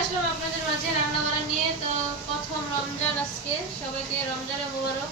আসলাম আপনাদের মাঝে রান্না বান্না নিয়ে। তো প্রথম রমজান আজকে। সবাইকে রমজানের মোবারক।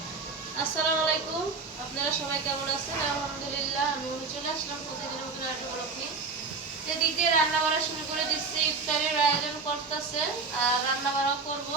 আসসালামু আলাইকুম। আপনারা সবাই কেমন আছেন? আলহামদুলিল্লাহ আমি চলে আসলাম প্রতিদিনের মতো একটা ব্লগ নিয়ে। সেদিক দিয়ে রান্না বান্না শুরু করে দিচ্ছি, ইফতারের আয়োজন করতেছে, আর রান্না বান্না করব।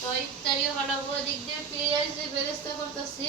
তো ইফতারিও বানাবো। এদিক দিয়ে পেঁয়াজ দিয়ে বেরেস্তা করতেছি,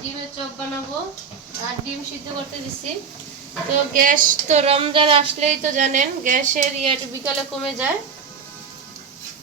ডিমের চপ বানাবো, আর ডিম সিদ্ধ করতে দিচ্ছি তো গ্যাস তো রমজান আসলেই তো জানেন, গ্যাসের ইয়েটা বিকালে কমে যায়।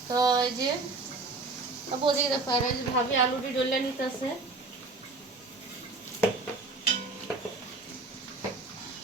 তো এই যে ওদিকে দেখো আর এই ভাবি আলুটি ডলে নিতেছে।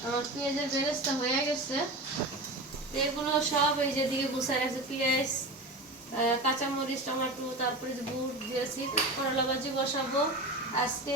আমার পেঁয়াজের বেরেস্তা হয়ে গেছে। এগুলো সব এই যে দিকে গুছায় আছে পেঁয়াজ কাঁচামরিচ, টমেটো, তারপরে যে বুট দিয়েছি করলা ভাজি বসাবো। আজকে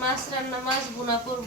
মাছ রান্না, মাছ বোনা করব।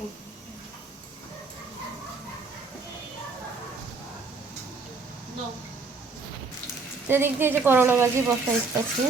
সেদিক দিয়ে যে করলা ভাজি বসাইতেছি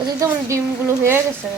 ওদিক তো মানে ডিমগুলো হয়ে গেছে।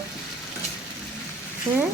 হুম?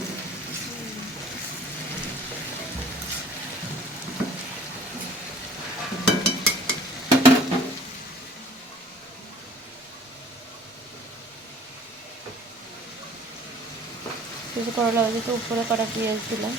কিছু করলা ভাজিতে উপরে কটা পেঁয়াজ দিলাম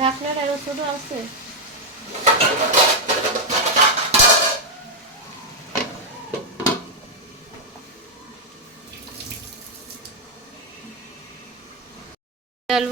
ঢাকনার ছোট আছে।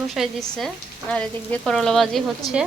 বসাই দিচ্ছে আর এদিক দিয়ে করলা ভাজি হচ্ছে।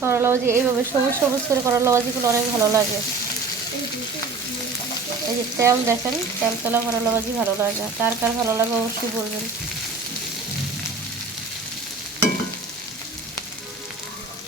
করলা ভাজি এইভাবে সবুজ সবুজ করে করলা ভাজিগুলো অনেক ভালো লাগে। এই যে তেল দেখেন, তেল তেলা করলা ভাজি ভালো লাগে। কার কার ভালো লাগে অবশ্যই বলবেন।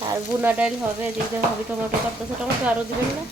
আর বুনা ডাল হবে দিয়ে ভাবি টমেটো কাটতেছে, টমেটো আরও দিবেন না?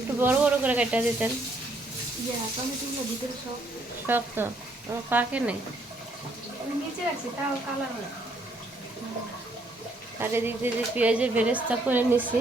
একটু বড় বড় করে কাটা দিতেন। সব তো আমার পাকে নেই। আর এদিক দিয়ে যে পেঁয়াজের বেরেস্তা করে নিছি।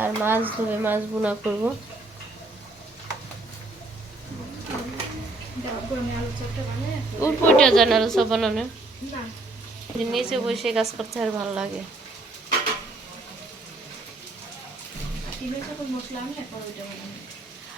আর মাছ ধুবে মাছ বোনা করব। উঠপুটা জানে সব বানানো নিচে বসে কাজ করতে আর ভালো লাগে।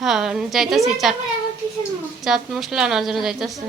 হ্যাঁ যাইতাছি, চাট চাট মশলা আনার জন্য যাইতাছি।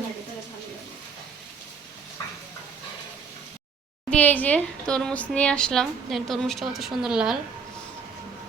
দিয়ে যে তরমুজ নিয়ে আসলাম। তরমুজটা কত সুন্দর লাল।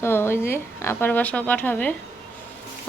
তো ওই যে আপার বাসাও পাঠাবে।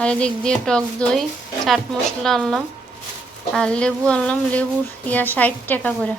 আর এদিক দিয়ে টক দই, চাট মশলা আনলাম। আর লেবু আনলাম লেবুর ইয়া ষাট টাকা করে।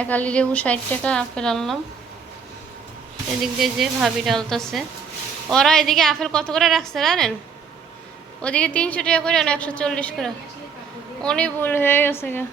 এক আলি লেবু ষাট টাকা, আপেল আনলাম। এদিক দিয়ে যে ভাবি ডালতেছে। ওরা এদিকে আপেল কত করে রাখছে জানেন? ওদিকে তিনশো টাকা করে না, একশো চল্লিশ করে। অনেক ভুল হয়ে গেছে গা।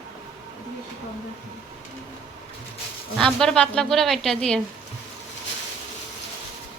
আবার পাতলা করে বাইটা দিয়ে।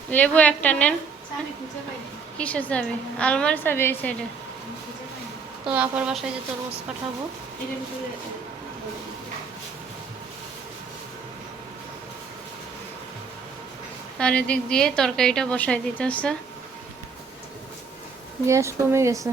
লেবু একটা নেন। কিসের চাবি? আলমারি চাবি এই সাইডে তো আপার বাসায় যে তরমুজ পাঠাবো। আর এদিক দিয়ে তরকারিটা বসাই দিতেছে গ্যাস কমে গেছে।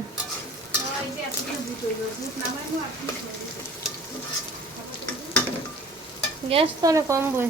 গ্যাস তো অনেক কম বই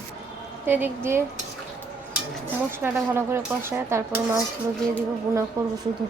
এদিক দিয়ে মশলাটা ভালো করে কষায় তারপরে মাছগুলো দিয়ে দিব বুনা করব শুধু।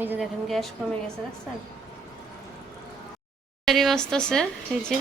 এই যে দেখেন, গ্যাস কমে গেছে, দেখছেন? বাজতেছে, এই যে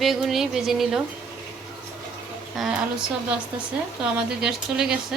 বেগুনি ভেজে নিল। আলু সব বাজতেছে, তো আমাদের গ্যাস চলে গেছে।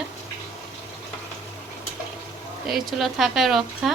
এই চুলা থাকায় রক্ষা,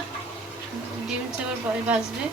ডিম চাপড় পরে বাজবে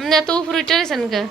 আপনি এত উপরে উঠে রয়েছেন কে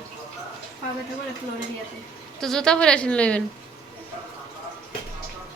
তো জুতা পরে আসেন লইবেন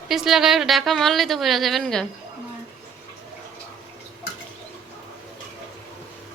পিছলা গায়ে ডাকা মারলেই তো পরে যাবেন গা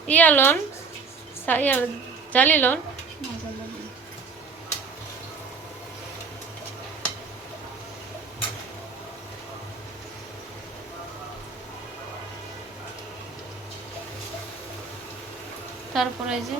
ইয়া লন তারপরে যে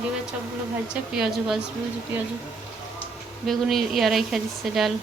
ডিমের চপগুলো ভাজছে পেঁয়াজু ভাজবে ওই যে পেঁয়াজু বেগুনি ইয়া রেখে দিচ্ছে, ডাল।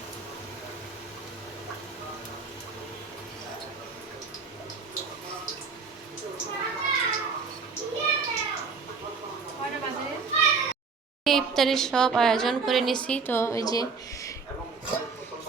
ইফতারির সব আয়োজন করে নিছি, তো ওই যে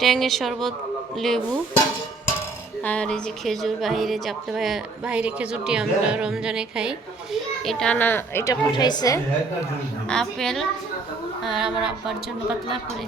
ট্যাঙের শরবত, লেবু, আর এই যে খেজুর বাইরে চাপতে বাইরে খেজুরটি আমরা রমজানে খাই। এটা না, এটা পাঠাইছে আপেল আর আমার আব্বার জন্য পাতলা করে।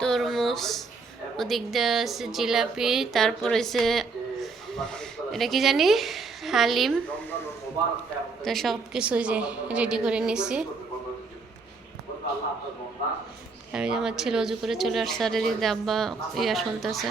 তরমুজ, ওদিক দিয়ে জিলাপি, তারপর হয়েছে এটা কি জানি? হালিম। তো সব কিছু যে রেডি করে নিছি। ওই আমার ছেলে অজু করে চলে আসছে আর আব্বা ইয়া শুনতেছে।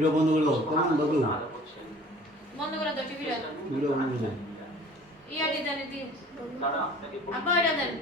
ওটা বন্ধ করে দাও কেমন বন্ধ করে দাও টিভিটা ওটা বন্ধ করে দাও ইয়া দি দেন দি আব্বা এটা দেন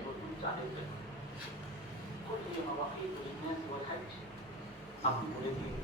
আপনি বলে দিন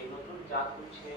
এই নতুন জাত হচ্ছে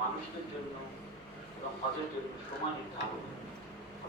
মানুষদের জন্য এবং হজের জন্য সময় নির্ধারণ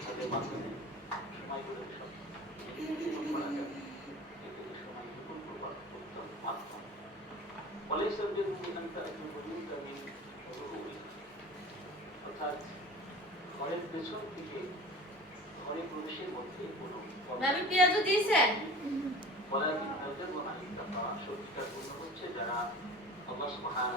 হজের মাধ্যমে সময়গুলো সব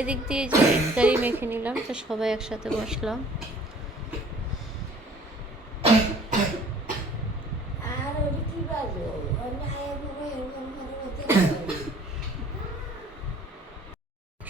এদিক দিয়ে যে ইফতারি মেখে নিলাম তো সবাই একসাথে বসলাম।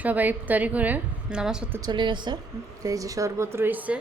সবাই ইফতারি করে নামাজ পড়তে চলে গেছে। এই যে শরবত রয়েছে।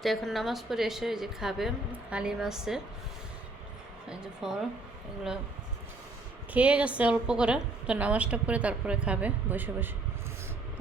তো এখন নামাজ পড়ে এসে এই যে খাবে, হালিম আছে, এই যে ফল, এগুলো খেয়ে গেছে অল্প করে। তো নামাজটা পড়ে তারপরে খাবে বসে বসে।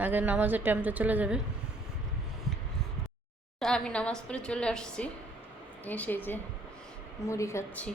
আগে নামাজের টাইমটা চলে যাবে। আমি নামাজ পড়ে চলে আসছি। এসে যে মুড়ি খাচ্ছি।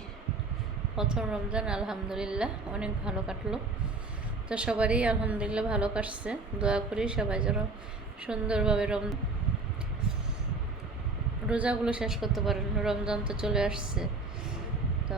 প্রথম রমজান, আলহামদুলিল্লাহ, অনেক ভালো কাটলো। তো সবারই আলহামদুলিল্লাহ ভালো কাটছে। দোয়া করি সবাই যেন সুন্দরভাবে রম রোজাগুলো শেষ করতে পারেন। রমজান তো চলে আসছে। তো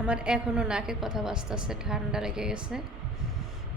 আমার এখনও নাকে কথা বাজতেছে, ঠান্ডা লেগে গেছে।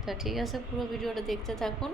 তো ঠিক আছে, পুরো ভিডিওটা দেখতে থাকুন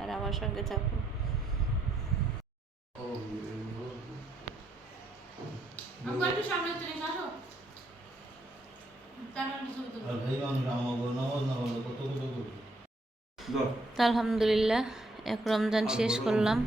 আর আমার সঙ্গে থাকুন। আর ভাই মানুষ আমাকে নামাজ না বললে কত কত করবে তো আলহামদুলিল্লাহ, এক রমজান শেষ করলাম।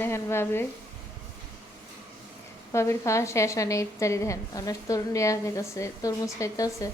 দেখেন ভাবি ভাবির খাওয়া শেষ হয় না ইফতারি দেখেন। অনেক তরুণ খাইতেছে, তরমুজ খাইতেছে।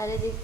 আর এদিক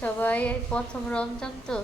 সবাই প্রথম রমজান তো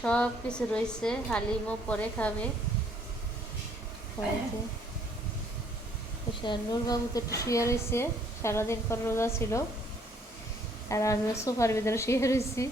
সব কিছু রয়েছে হালিমও পরে খাবে। নূরবাবু তো একটু শুয়ে রয়েছে, সারাদিন পর রোজা ছিল। আর আমি সোফার ভিতরে শুয়ে রয়েছি।